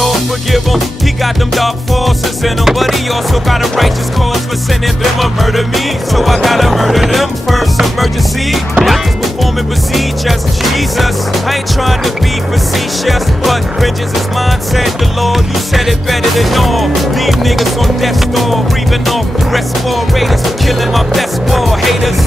Lord forgive him. He got them dark forces in him, but he also got a righteous cause for sending them to murder me. So I gotta murder them first. Emergency. Doctors performing procedures. Jesus, I ain't trying to be facetious, but vengeance is mine, said the Lord. You said it better than all. Leave niggas on death's door, breathing off respirators for killing my best war haters.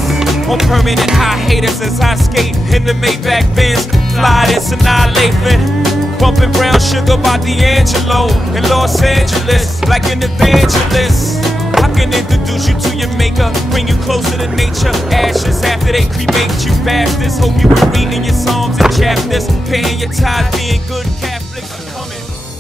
On permanent high haters as I skate in the Maybach Benz, fly this annihilation. Bumping brown sugar by D'Angelo in Los Angeles, like an evangelist. I can introduce you to your maker, bring you closer to nature. Ashes after they cremate you bastards. Hope you were reading your psalms and chapters, paying your tithe, being good Catholics.